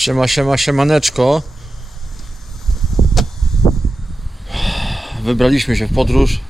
Siema, siema, siemaneczko. Wybraliśmy się w podróż.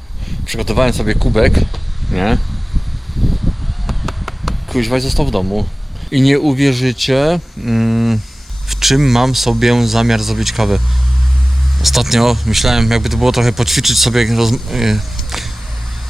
Przygotowałem sobie kubek, nie? Kuźwaj został w domu. I nie uwierzycie, mm, w czym mam sobie zamiar zrobić kawę. Ostatnio myślałem, jakby to było trochę poćwiczyć sobie roz, y,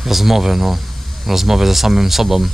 rozmowę, no. Rozmowę ze samym sobą.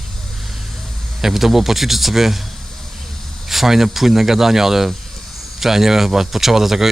Jakby to było poćwiczyć sobie fajne, płynne gadanie, ale ja nie wiem, chyba potrzeba do tego.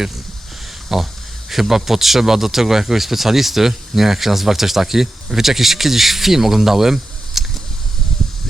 O, chyba potrzeba do tego jakiegoś specjalisty. Nie wiem, jak się nazywa ktoś taki. Wiecie, jakiś kiedyś film oglądałem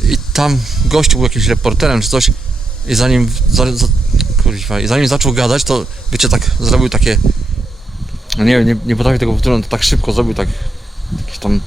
i tam gościu był jakimś reporterem czy coś i zanim, za, za, kurwa, i zanim zaczął gadać, to wiecie, tak zrobił takie. No nie wiem, nie, nie potrafię tego powtórzyć, to tak szybko zrobił, tak jakieś tam.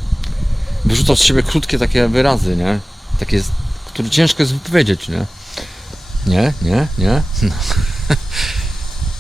Wyrzucał z siebie krótkie takie wyrazy, nie? Takie, które ciężko jest wypowiedzieć, nie? Nie, nie, nie.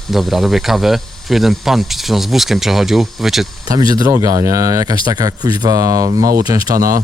Dobra, robię kawę. Tu jeden pan przed chwilą z wózkiem przechodził. Wiecie, tam idzie droga, nie? Jakaś taka kuźwa mało częszczana.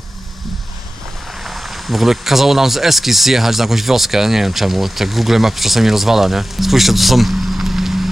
W ogóle kazało nam z Eski zjechać na jakąś wioskę, nie wiem czemu. Te Google Maps czasami rozwala, nie? Spójrzcie, to są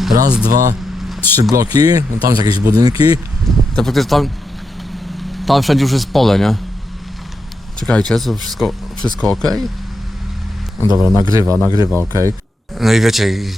raz, dwa, trzy bloki. No tam są jakieś budynki. To praktycznie tam, tam wszędzie już jest pole, nie? Czekajcie, co wszystko, wszystko ok? No dobra, nagrywa, nagrywa, okej. No i wiecie, i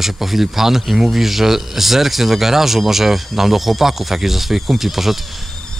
się po chwili pan i mówi, że zerknie do garażu, może nam do chłopaków, jakiś ze swoich kumpli poszedł,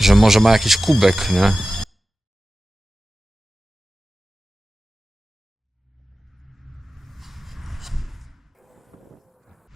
że może ma jakiś kubek, nie?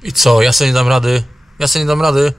I co, ja sobie nie dam rady, ja sobie nie dam rady.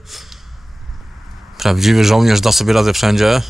Prawdziwy żołnierz da sobie radę wszędzie.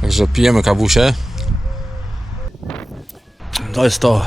Także pijemy kawusie. To jest to.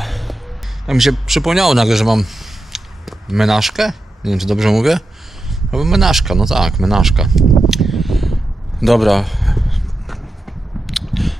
A mi się przypomniało nagle, że mam menażkę. Nie wiem, czy dobrze mówię. Albo menażka, no tak, menażka. Dobra.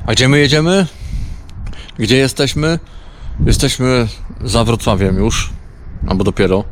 A gdzie my jedziemy? Gdzie jesteśmy? Jesteśmy za Wrocławiem już. Albo dopiero.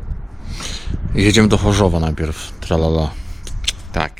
I jedziemy do Chorzowa najpierw. Tralala. Tak.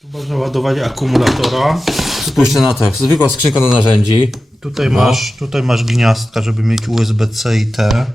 Tu można ładować akumulatora. Spójrzcie na to. Zwykła skrzynka do narzędzi. Tutaj No. masz, tutaj masz gniazdka, żeby mieć USB-C i T.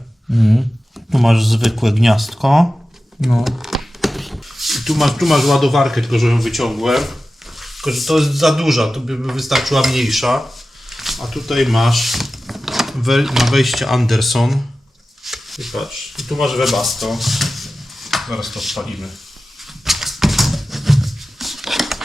Tu masz zwykłe gniazdko. No. I tu masz, tu masz ładowarkę, tylko że ją wyciągłem. Tylko, że to jest za duża, to by by wystarczyła mniejsza. A tutaj masz we, na wejście Anderson. I patrz, i tu masz webasto. Zaraz to spalimy.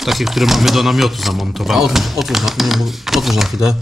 Takie, które mamy do namiotu A zamontowane. otóż, otóż, na, nie, bo- otóż na chwilę.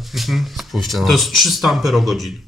Spójrzcie na To jest 300 amperogodzin.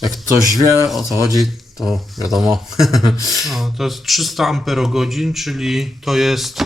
Jak ktoś wie o co chodzi, to wiadomo. No, to jest 300 amperogodzin, czyli to jest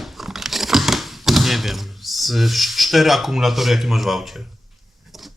nie wiem, z 4 akumulatory jakie masz w aucie.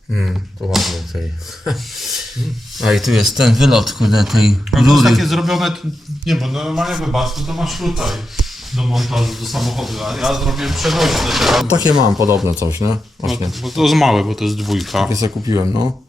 Hmm, to ładnie tutaj. A i tu jest ten wylot, kurde, tej No to jest rury. takie zrobione, nie bo normalnie webastu to masz tutaj do montażu, do samochodu, a ja zrobiłem przenośne teraz. Takie mam podobne coś, nie? No, Właśnie. bo to jest małe, bo to jest dwójka. Takie sobie kupiłem, no.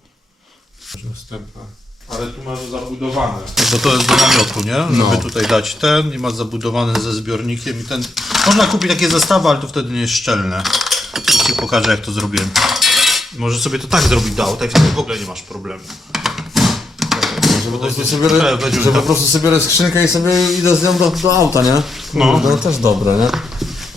Następne. Ale tu masz zabudowane. Bo to jest do namiotu, nie? No. Żeby tutaj dać ten i masz zabudowane ze zbiornikiem i ten. Można kupić takie zestawy, ale to wtedy nie jest szczelne. Już ci pokażę jak to zrobiłem. Możesz sobie to tak zrobić do auta i wtedy w ogóle nie masz problemu. Że po prostu jest- sobie, że po prostu sobie biorę skrzynkę i sobie idę z nią do, do auta, nie? No. No też dobre, nie?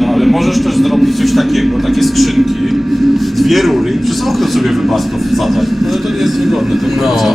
No ale możesz też zrobić coś takiego, takie skrzynki, dwie rury i przez okno sobie wybastów wsadzać. No ale to nie jest wygodne do końca. No.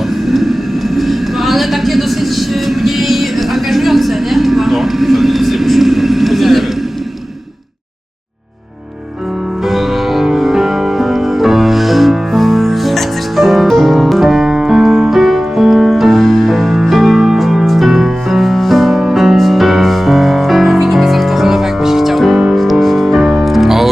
No ale takie dosyć e, mniej angażujące, nie? Chyba. No, wtedy nic nie musisz robić. Nie wiem.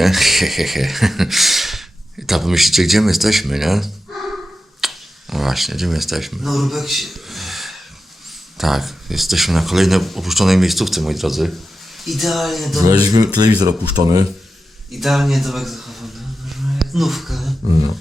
Małżeńskie. Hehehe. I tak pomyślicie, gdzie my jesteśmy, nie? No właśnie, gdzie my jesteśmy? Na urbeksie. Tak, jesteśmy na kolejnej opuszczonej miejscówce, moi drodzy. Idealnie domek, Znaleźliśmy telewizor opuszczony. idealnie domek zachowany. Nówka. No.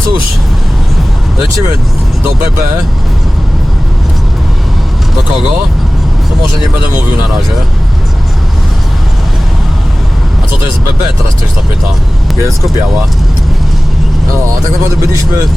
Cóż, lecimy do BB. Do kogo? To może nie będę mówił na razie. A co to jest BB? Teraz ktoś zapyta. Bielsko-Biała. No, a tak naprawdę byliśmy e,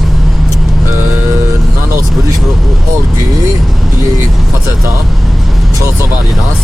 na noc byliśmy u Olgi i jej faceta. Przenocowali nas.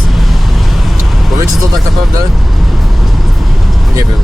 Bo wiecie co tak naprawdę? Nie wiem,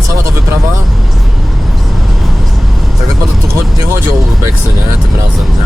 cała ta wyprawa tak naprawdę tu nie chodzi o urbexy, nie? Tym razem, nie?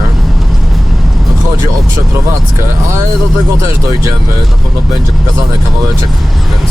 Chodzi o przeprowadzkę, ale do tego też dojdziemy. Na pewno będzie pokazany kawałeczek, więc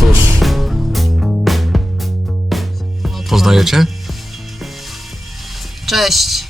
cóż. Poznajecie? Cześć.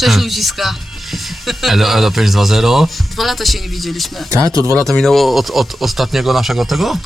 Cześć ludziska. Elo, Elo 520. Dwa lata się nie widzieliśmy. Tak, to dwa lata minęło od, od ostatniego naszego tego?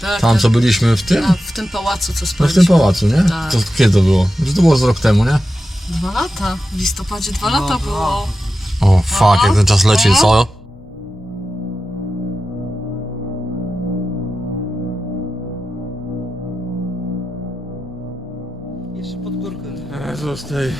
Tak, Tam tak. co byliśmy w tym? A, w tym pałacu, co No w spaliśmy. tym pałacu, nie? Tak. To kiedy to było? Że to było z rok temu, nie? Dwa lata. W listopadzie dwa lata było. O, fuck, jak ten czas leci, co? Jeszcze pod górkę. Jezus, tej...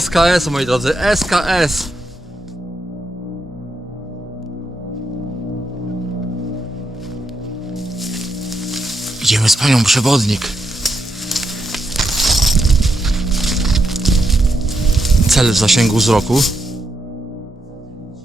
SKS, moi drodzy, SKS! Idziemy z panią przewodnik. Cel w zasięgu wzroku.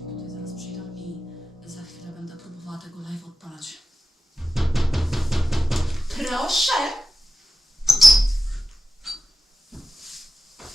Tutaj zaraz przyjdą i za chwilę będę próbowała tego live odpalać. Proszę.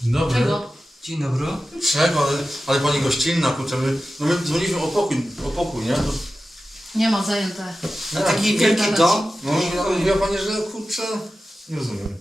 Dobry. Czego? Dzień dobry. Czego? Ale, ale pani gościnna, kurczę, my, no my dzwoniliśmy o pokój, o pokój, nie? To, Nie ma zajęte. A taki Pierdolę wielki dom? no, mówiła pani, że kurczę... Nie rozumiem.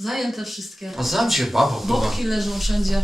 Zajęte wszystkie. A znam się babo chyba. Bobki leżą wszędzie.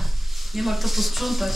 Nie ma kto posprzątać.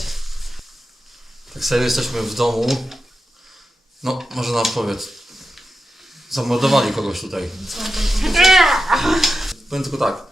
Tak serio jesteśmy w domu. No, może nam powiedz. Zamordowali kogoś tutaj. Powiem tylko tak.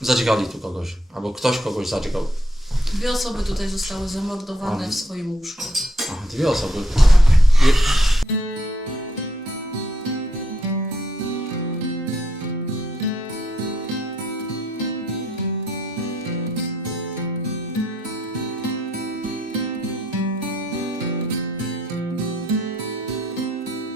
Zadziegali tu kogoś. Albo ktoś kogoś zadziegal. Dwie osoby tutaj zostały zamordowane w swoim łóżku. Aha, dwie osoby. Bo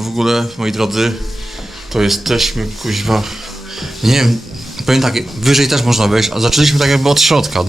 w ogóle, moi drodzy, to jesteśmy kuźwa. Nie wiem, powiem tak, wyżej też można wejść, a zaczęliśmy tak jakby od środka.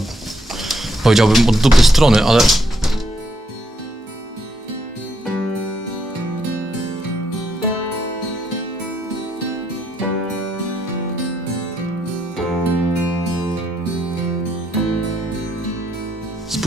Powiedziałbym od dupy strony, ale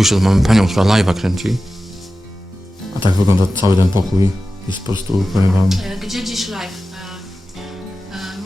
Tu mamy panią, która live'a kręci. A tak wygląda cały ten pokój. Jest po prostu, powiem wam... E, Gdzie dziś live? E,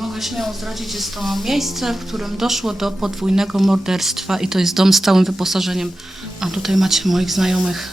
e, Mogę śmiało zdradzić, jest to miejsce, w którym doszło do podwójnego morderstwa i to jest dom z całym wyposażeniem. A tutaj macie moich znajomych.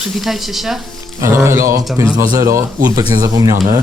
Przywitajcie się. Elo, elo, Witamy. 520, Urbex niezapomniane.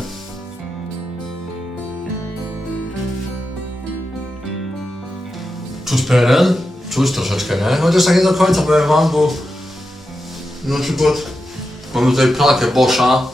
Czuć PRL? Czuć troszeczkę, nie? Chociaż tak nie do końca powiem wam, bo na przykład mamy tutaj pralkę Boscha,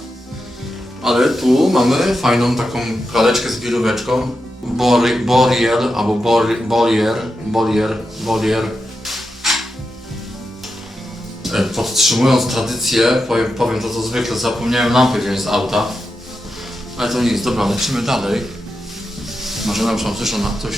ale tu mamy fajną taką praleczkę z wiróweczką. Bori- Borier albo Bori- Bolier, Bolier, Bolier. E, Podtrzymując tradycję, powiem, powiem to co zwykle, zapomniałem lampy wziąć z auta. Ale to nic, dobra, lecimy dalej. Może nam się słyszę, na ktoś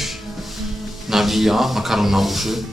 nawija, makaron na uszy.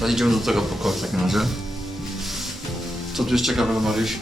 To idziemy do tego pokoju w takim razie. Co tu jest ciekawego, Maryś?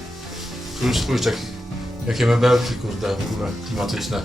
Spójrz, spójrz, jak, jakie mebelki, kurde, w ogóle klimatyczne.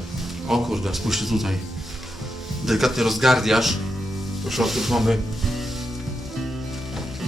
O kurde, spójrzcie tutaj. Delikatny rozgardiaż. Po środku tu mamy...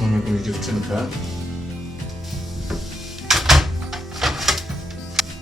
Mamy jakąś dziewczynkę.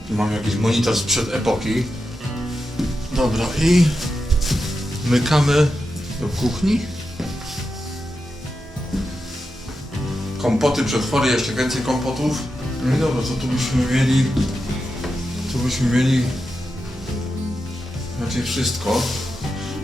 Tu mamy jakiś monitor sprzed epoki. Dobra, i mykamy do kuchni. Kompoty, przetwory, jeszcze więcej kompotów. No i dobra, co tu byśmy mieli? Tu byśmy mieli raczej wszystko.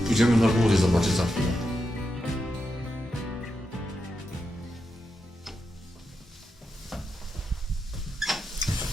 Pójdziemy na góry zobaczyć za chwilę.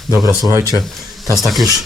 Dobra, słuchajcie, teraz tak już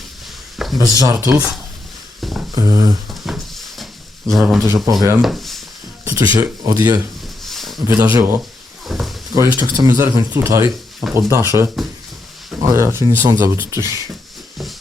bez żartów. Yy, Zaraz wam coś opowiem. Co tu się odje wydarzyło. Tylko jeszcze chcemy zerknąć tutaj, na poddasze. Ale raczej nie sądzę, by tu coś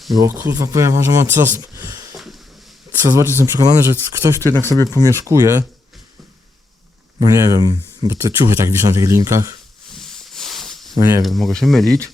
było. Kurwa, powiem wam, że mam coraz... Coraz bardziej jestem przekonany, że ktoś tu jednak sobie pomieszkuje. No nie wiem, bo te ciuchy tak wiszą na tych linkach. No nie wiem, mogę się mylić.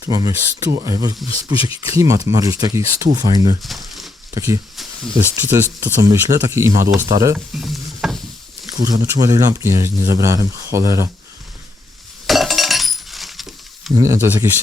Tu mamy stół, weź- spójrz jaki klimat, Mariusz, taki stół fajny. Taki, to jest, czy to jest to co myślę, takie imadło stare? Kurwa, no czemu tej lampki nie, nie zabrałem, cholera. Nie, to jest jakiś,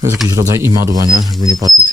to jest jakiś rodzaj imadła, nie? Jakby nie patrzeć.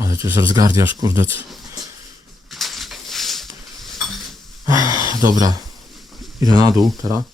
Ale tu jest rozgardiasz, kurde. Dobra. Idę na dół teraz.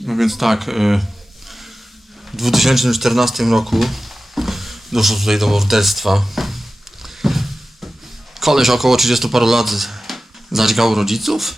No więc tak, y, w 2014 roku doszło tutaj do morderstwa. Koleś około 30 paru lat zadźgał rodziców.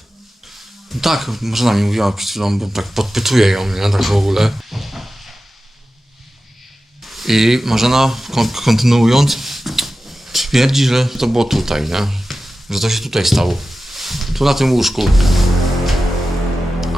Tak, Marzena mi mówiła przed chwilą, bo tak podpytuje ją, nie? Tak w ogóle. I Marzena, kon- kontynuując, twierdzi, że to było tutaj, nie? Że to się tutaj stało. Tu na tym łóżku.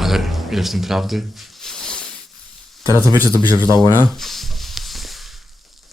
Ale ile w tym prawdy? Teraz to wiecie, co by się przydało, nie?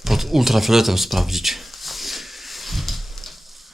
Pod ultrafioletem sprawdzić.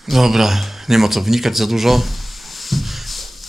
Dobra, nie ma co wnikać za dużo.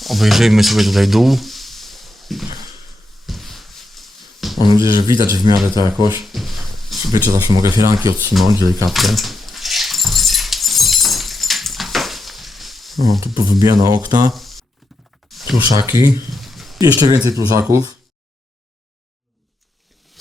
Obejrzyjmy sobie tutaj dół. Mam nadzieję, że widać w miarę to jakoś. Wiecie, zawsze mogę firanki odsunąć delikatnie. O, tu powybijane okna. Pluszaki. Jeszcze więcej pluszaków.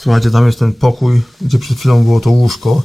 Słuchajcie, tam jest ten pokój, gdzie przed chwilą było to łóżko.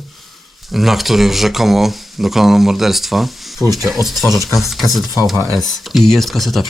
Na którym rzekomo dokonano morderstwa. Spójrzcie, odtwarzacz kas kaset VHS. I jest kaseta w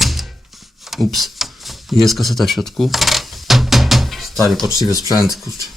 Ups. I jest kaseta w środku. Stary, poczciwy sprzęt, kurczę.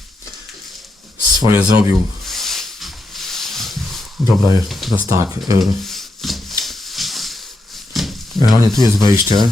Swoje zrobił. Dobra, jest. teraz tak. Y Realnie tu jest wejście.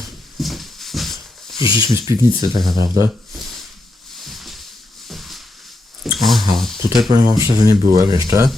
Przyszliśmy z piwnicy tak naprawdę. Aha, tutaj powiem wam szczerze, nie byłem jeszcze.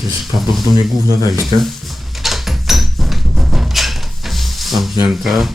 To jest prawdopodobnie główne wejście. Zamknięte.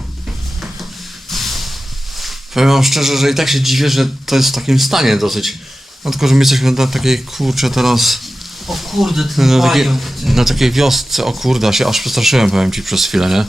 Powiem wam szczerze, że i tak się dziwię, że to jest w takim stanie dosyć. No tylko, że my jesteśmy na takiej, kurczę, teraz... O kurde, ten Na takiej, pająk. na takiej wiosce, o kurde, się aż przestraszyłem, powiem ci przez chwilę, nie?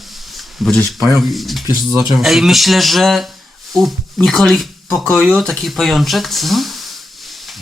Bo gdzieś pająk i pierwsze co zacząłem... Ej, myślę, że u Nikoli pokoju taki pajączek, co?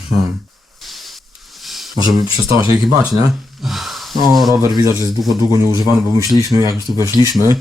Hmm. Może by przestała się ich bać, nie? No, rower widać, że jest długo, długo nieużywany, bo myśleliśmy, jak już tu weszliśmy,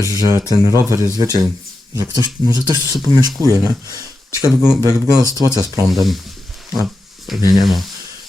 że ten rower jest, wiecie, że ktoś, może ktoś tu sobie pomieszkuje, nie? Ciekawe, jak wygląda sytuacja z prądem. A pewnie nie ma.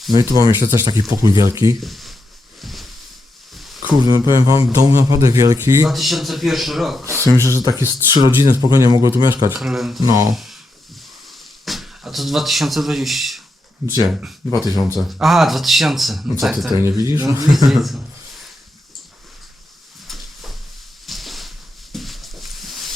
No i tu mam jeszcze też taki pokój wielki. Kurde, no powiem wam, dom naprawdę wielki. 2001 rok. Myślę, że takie z trzy rodziny spokojnie mogły tu mieszkać. No. A to 2020. Gdzie? 2000. A, 2000. No No co tak, ty tak. tutaj nie widzisz? No, widzę, widzę.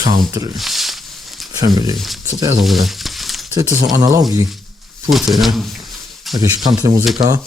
Country. Family. Co to jest w ogóle? Ty, to są analogi. Płyty, nie? Jakieś country muzyka.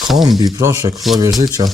Kombi, proszę, królowie życia.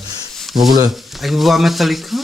W ogóle, A jakby była Metallica?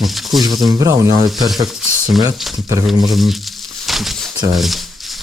no kuźwa ten brał, nie? Ale perfekt w sumie. Perfekt może bym... Tej.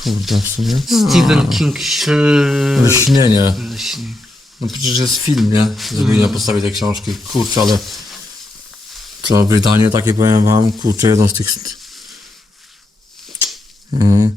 Kurde, w sumie. Stephen King śl... Lśnienie. No przecież jest film, nie? Zrobili na podstawie tej książki. Kurczę, ale... To wydanie takie powiem wam, kurczę, jedno z tych... Mm.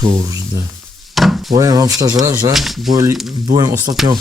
Kurde. Powiem wam szczerze, że byli, byłem ostatnio...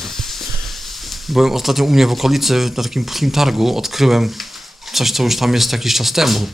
Byłem ostatnio u mnie w okolicy na takim płatkim targu, odkryłem coś, co już tam jest jakiś czas temu.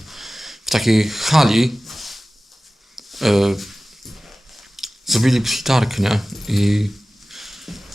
W takiej hali zrobili psi targ, nie? I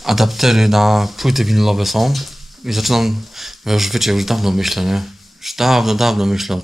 adaptery na płyty winylowe są i zaczynam, bo już wiecie, już dawno myślę, nie? Już dawno, dawno myślę o,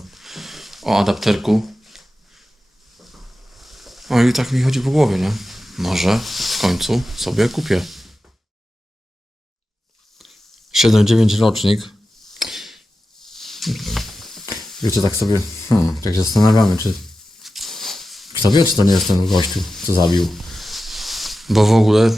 o adapterku. No i tak mi chodzi po głowie, nie? Może w końcu sobie kupię. 7-9 rocznik. Wiecie, tak sobie, hmm, tak się zastanawiamy, czy Kto wie, czy to nie jest ten gościu, co zabił. Bo w ogóle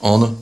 on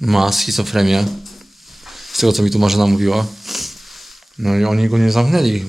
ma schizofrenię. Z tego, co mi tu Marzena mówiła. No i oni go nie zamknęli.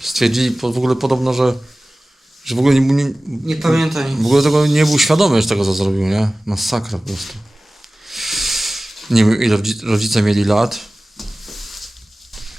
Stwierdzili po, w ogóle podobno, że, że w ogóle nie, nie, Nie pamiętam. w ogóle tego nie był świadomy, że tego co zrobił, nie? Masakra po prostu. Nie wiem, ile rodzi- rodzice mieli lat.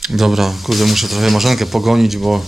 Dobra, kurde, muszę trochę Marzenkę pogonić, bo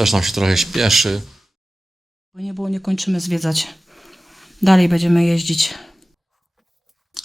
też nam się trochę śpieszy. Bo nie było, nie kończymy zwiedzać. Dalej będziemy jeździć.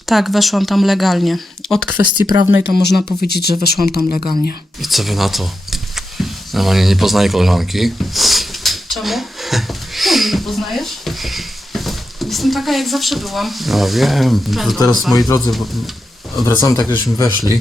Tak, weszłam tam legalnie. Od kwestii prawnej to można powiedzieć, że weszłam tam legalnie. I co wy na to? Normalnie nie poznaję koleżanki. Czemu? Czemu nie poznajesz? Jestem taka, jak zawsze byłam. No wiem. To teraz, chyba. moi drodzy, wracamy tak, żeśmy weszli.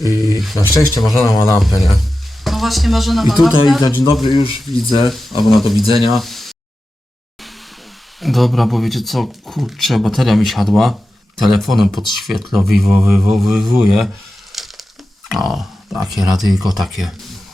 I na szczęście Marzena ma lampę, nie? No właśnie, Marzena ma I tutaj na dzień dobry już widzę, albo na do widzenia. Dobra, bo wiecie co, kurczę, bateria mi siadła. Telefonem podświetlowywuje. O, takie radyjko, takie.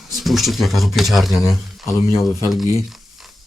Spójrzcie tu jaka tu pieciarnia, nie? Aluminiowe felgi,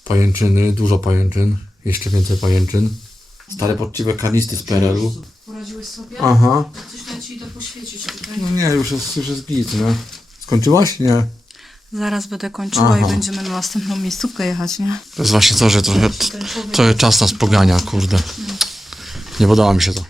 pajęczyny, dużo pajęczyn, jeszcze więcej pajęczyn. Stare poczciwe karnisty z PRL-u. Poradziłeś sobie? Aha. Coś ja ci idę poświecić tutaj. No nie, już jest, już jest git, nie? Skończyłaś? Nie. Zaraz będę kończyła Aha. i będziemy na następną miejscówkę jechać, nie? To jest właśnie to, że trochę, trochę czas nas pogania, kurde. Nie podoba mi się to.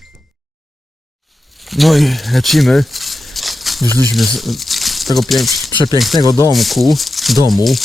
No i lecimy. Wyszliśmy z, tego pięk- przepięknego domku, domu.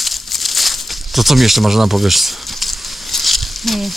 To co mi jeszcze Marzena powiesz? Nie.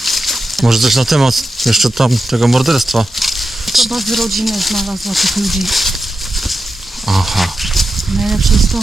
Może coś na temat jeszcze tam tego morderstwa? Chyba z rodziny znalazła tych ludzi. Aha. Najlepsze jest to,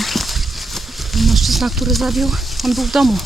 mężczyzna, który zabił, on był w domu.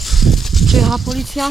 Przyjechała policja,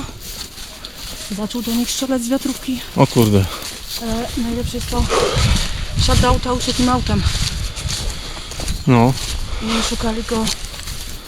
zaczął do nich strzelać z wiatrówki. O kurde. E, najlepsze jest to, siadł do auta, uciekł tym autem. No. I szukali go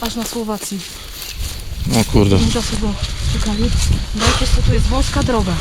aż na Słowacji. O kurde. Tym czasu go szukali. Dajcie co tu jest wąska droga.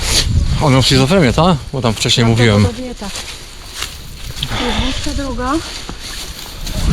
On miał schizofrenię, tak? Bo tam wcześniej mówiłem. Prawdopodobnie tak. To jest wąska droga.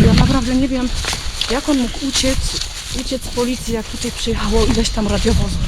Ja naprawdę nie wiem, jak on mógł uciec, uciec z policji, jak tutaj przyjechało ileś tam radiowozów.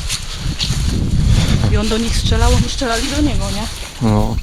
I on do nich strzelał, oni strzelali do niego, nie? No.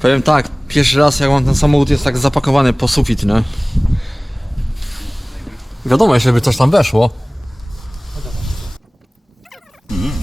Powiem tak, pierwszy raz jak mam ten samochód jest tak zapakowany po sufit, nie? Wiadomo, jeśli by coś tam weszło.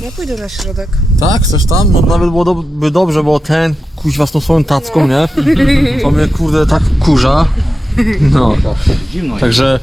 Ja pójdę na środek. Tak, coś tam? No nawet było do, by dobrze, bo ten kuźwa z tą swoją tacką, nie? To mnie kurde tak kurza. No. Także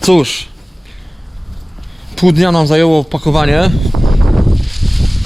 cóż. Pół dnia nam zajęło pakowanie.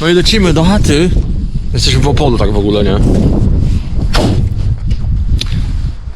No i lecimy do chaty. Jesteśmy w Opolu tak w ogóle, nie?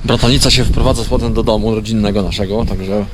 Bratanica się wprowadza z potem do domu rodzinnego naszego, także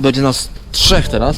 będzie nas trzech teraz.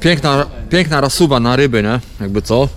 Piękna, piękna rasuba na ryby, nie? Jakby co?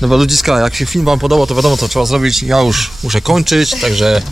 Dobra ludziska, jak się film wam podobał, to wiadomo co trzeba zrobić. Ja już muszę kończyć, także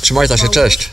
trzymajcie się, cześć.